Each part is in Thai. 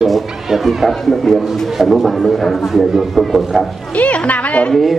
สวัสดีครับนักเรียนอนุบาลมหาวิทยาลัยทุกคนครับอี้ขนาดมาตเลอยนนี้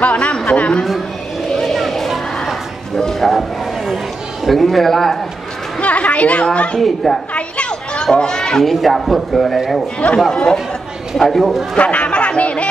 เบาน้ำขผมนาดสวัสดีครับ ถึงเวลาหายเวแล้วลาที่จะหายแล้ว ออกหนีจากพวกเธอแล้วเพราะว่าครบอายุขนาดมาทางนี้แน่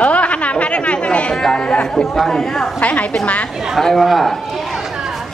เออขนาดมาได้ไหมอายุทางรานี้ชการแล้วทุกท่านใช้หายเป็นม้าใช่ว่า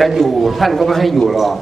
จะอยู่ท่านก็ไม่ให้อยู่หรอก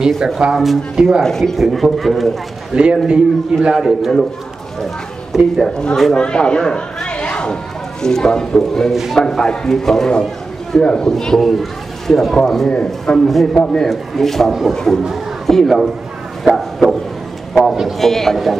มีแต่ความที่ว่าคิดถึงพวกเธอ เรียนดีกีฬาเด่นนะลูกที่จะทำให้เราก้าวหน้า มีความสุขในบ้านปลายชีวิตของเราเชื่อคุณครูเชื่อพ่อแม่ทำให้พ่อแม่มีความอบอุ่นที่เราจะจบป .6 คงไปจาก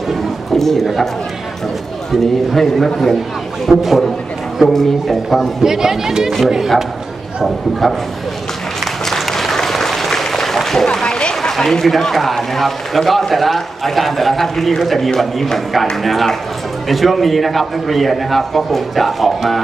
ที่นี่นะครับ ทีนี้ให้นักเรียนทุกคนจงมีแต่ความสุขความเจริญด้วยครับขอบคุณครับผม ไปเด้ อันนี้คือนักการนะครับ แล้วก็แต่ละอาจารย์แต่ละท่านที่นี่ก็จะมีวันนี้เหมือนกันนะครับ ในช่วงนี้นะครับนักเรียนนะครับก็คงจะออกมา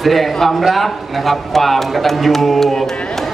แสดงความรักนะครับ ความกตัญญู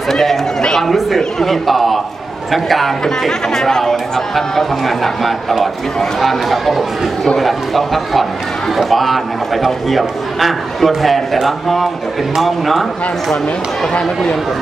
แสดงความรู้สึกที่มีต่อนักการคนเก่งของเรานะครับ ท่านก็ทำงานหนักมาตลอดชีวิตของท่านนะครับ ก็ผมถึงช่วงเวลาที่ต้องพักผ่อนอยู่กับบ้านนะครับไปท่องเที่ยวอะตัวแทนแต่ละห้องเดี๋ยวเป็นห้องเนาะประธานก่อนไหมประธานนักเรียนก่อน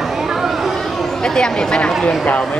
ไหมไปเตรียมเด็กไปประธานนะนักเรียนกล่าวไหม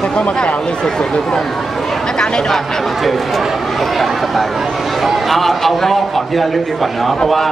ถ้าเข้ามากล่าวเลยสดๆเลยก็ได้อากาศในดอกหาไม่เจอตกกันสบายเอาเอาเอาห้องของที่ระลึกดีกว่าเนาะเพราะว่า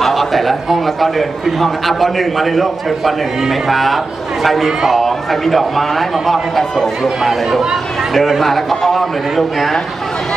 เอาเอาแต่ละห้องแล้วก็เดินขึ้นห้องอะปหนึ่งมาเลยลูกเชิญปหนึ่งมีไหมครับใครมีของใครมีดอกไม้มามอบให้ตาโสมลงมาเลยลูกเดินมาแล้วก็อ้อมเลยนะลูกนะ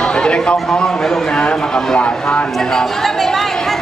เดี๋ยวจะได้เข้าห้องนะลูกนะมาอำลาท่านนะครับจะไปไหว้ท่าน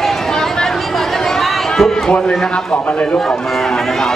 มันมีบอกจะไปไหว้ทุกคนเลยนะครับออกมาเลยลูกออกมานะครับ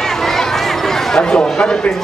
ตาโสมก็จะเป็น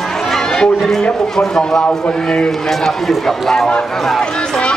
ปูชนียบุคคลของเราคนหนึ่งนะครับ ที่อยู่กับเรานะครับ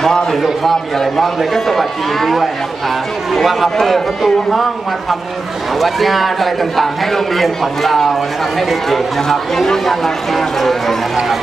มอบเลยลูกมอบมีอะไรมอบเลยก็สวัสดีด้วยนะคะเพราะว่ามาเปิดประตูห้องมาทำวัดงานอะไรต่างๆ ให้โรงเรียนของเรานะครับให้เด็กๆนะครับอู้น่ารักมากเลยนะครับ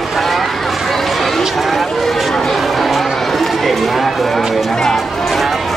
เก่งมากเลยนะครับ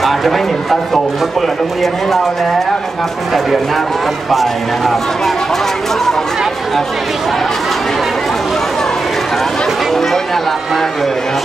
อาจจะไม่เห็นตาโสมมาเปิดโรงเรียนให้เราแล้วนะครับตั้งแต่เดือนหน้าเป็นต้นไปนะครับ ครับโอ้ยน่ารักมากเลยนะครับ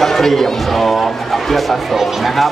ก็เตรียมพร้อมนะครับเพื่อตาโสมนะครับ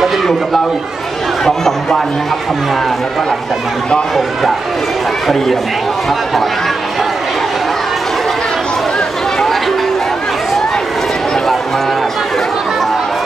ก็จะอยู่กับเราอีกสองสามวันนะครับทำงานแล้วก็หลังจากนั้นก็คงจะเตรียมพักผ่อนน่ารักมาก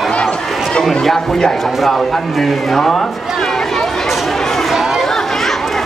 นะครับก็เหมือนญาติผู้ใหญ่ของเราท่านหนึ่งเนาะ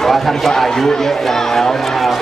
ว่าท่านก็อายุเยอะแล้วนะครับ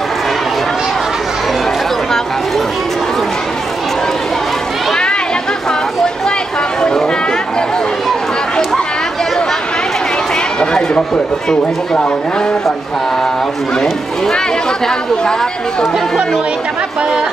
สุขครับไหว้แล้วก็ขอบคุณด้วย ขอบคุณครับขอบคุณครับเดี๋ยวลูกเอาไม้ไปไหนแป๊บแล้วใครจะมาเปิดประตูให้พวกเรานะตอนเช้ามีไหมไหว้แล้วก็ขอบคุณครับ มีตัวคุณคนรวยจะมาเปิด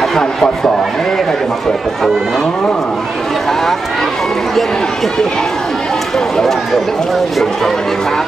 อาคารปสองเอ๊ะใครจะมาเปิ ดประตูเนาะครับระหว่างเดินเออเก่งจังเลยครับ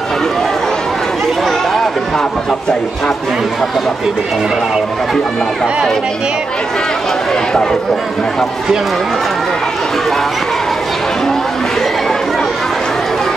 เป็นภาพประทับใจอีกภาพหนึ่งนะครับสำหรับเด็กๆของเรานะครับที่อำลาตาโตนะครับตาไปส่งนะครับเที่ยงเลยไม่ตั้งเลย ไ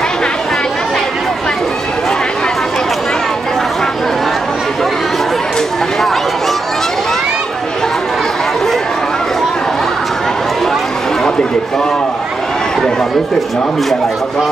ปหาทานมาใส่นะลูกไปหาทานมาใส่ดอกไม้นะคะ นะครับ เด็กๆก็แสดงความรู้สึกเนาะมีอะไรเขาก็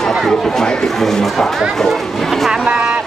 เอาถือติดไม้ติดมือมาฝากตาโตถามบาท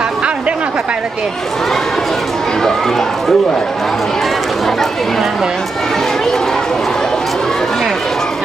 ครับอ้าวเรื่องนั้นค่อยไปละเจนมีดอกกุหลาบด้วยนะครับน่ารักมาแหม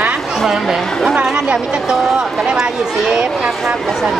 ฮะมาแหมน้องรางานเดี๋ยวมิตรโตก็เลยว่ายี่สิบครับครับกระสัน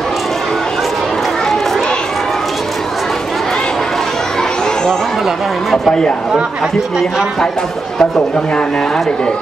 บอกข้างหลังอะไรไม่ต่อไปอย่าอาทิตย์นี้ห้ามใช้ตาตาส่งทำงานนะเด็ก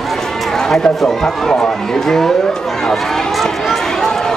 ๆ ให้ตาส่งพักผ่อนเยอะๆนะครับ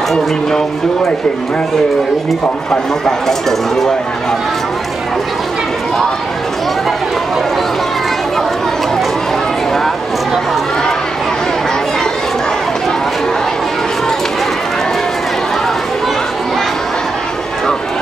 โอ้มีนมด้วยเก่งมากเลยมีของขวัญมาฝากตาส่งด้วยนะครับ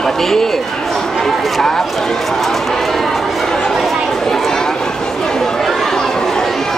สวัสดีครับ สวัสดีครับ สวัสดีครับ สวัสดีครับ สวัสดีค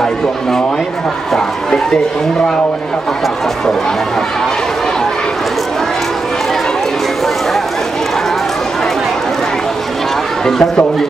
รับ ดวงน้อยนะครับ จากเด็กๆของเรานะครับจากสะสมนะครับเห็นพระทรงอยู่